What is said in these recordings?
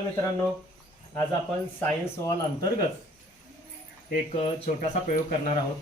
नमस्कार मित्रांनो आज आपण सायन्स वॉल अंतर्गत एक छोटासा प्रयोग करणार आहोत.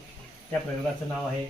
त्या प्रयोगाचं नाव आहे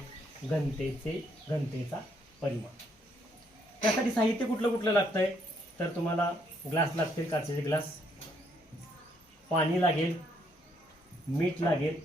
घनतेचे घनतेचा परिमाण. त्यासाठी साहित्य कुठलं कुठलं लागतंय? तर तुम्हाला ग्लास लागतील काचेचे ग्लास पाणी लागेल मीठ लागेल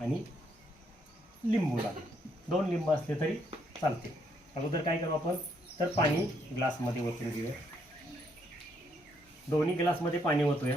आणि लिंबू लागेल. दोन लिंबू असले तरी चालते अगोदर काय करू आपण? तर पाणी ग्लासमध्ये ओतून घेऊया. दोन्ही ग्लासमध्ये पाणी ओतूया.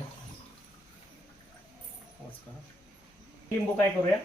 लिंबू काय करूया?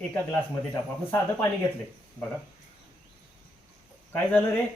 एका ग्लासमध्ये टाकू. आपण साधं पाणी घेतलंय. बघा. काय झालं रे?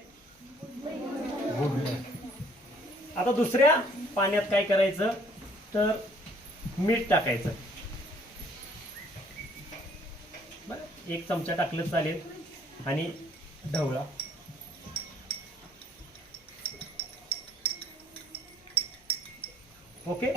आता दुसऱ्या पाण्यात काय करायचं? तर मीठ टाकायचं. बरं, एक चमचा टाकलं चालेल. आणि ढवळा. ओके?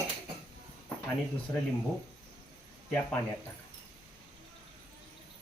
आणि दुसरं लिंबू त्या पाण्यात टाका.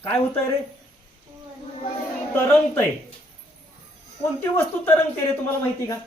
काय होतंय रे? तरंगतय. कोणती वस्तू तरंगते रे तुम्हाला माहिती का?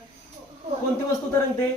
कोणती वस्तू तरंगते?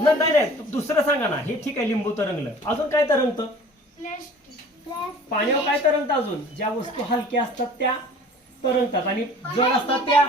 नाही नाही नाही दुसरं सांगा ना. हे ठीक आहे लिंबू तरंगलं. अजून काय तरंगतं? पाण्यावर काय तरंगतं अजून? ज्या वस्तू हलक्या असतात त्या तरंगतात आणि जड असतात त्या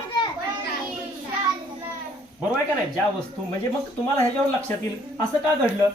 बरोबर आहे का नाही? ज्या वस्तू म्हणजे मग तुम्हाला ह्याच्यावर लक्षात येईल. असं का घडलं?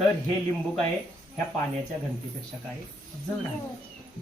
तर हे लिंबू काय? ह्या पाण्याच्या घनतेपेक्षा काय? जड आहे.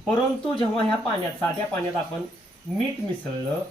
परंतु जेव्हा ह्या पाण्यात साध्या पाण्यात आपण मीठ मिसळलं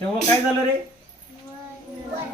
तेव्हा काय झालं रे?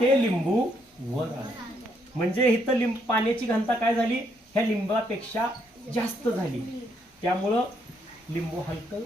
ते लिंबू वर आलं. म्हणजे इथं लिंब पाण्याची घनता काय झाली? ह्या लिंबापेक्षा जास्त झाली. त्यामुळं लिंबू हलकं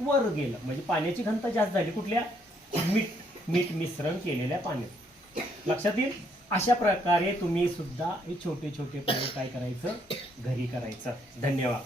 वर गेलं. म्हणजे पाण्याची घनता जास्त झाली. कुठल्या? मीठ मीठ मिश्रण केलेल्या पाण्यात. लक्षात येईल? अशा प्रकारे तुम्ही सुद्धा हे छोटे छोटे प्रयोग काय करायचं? घरी करायचं. धन्यवाद.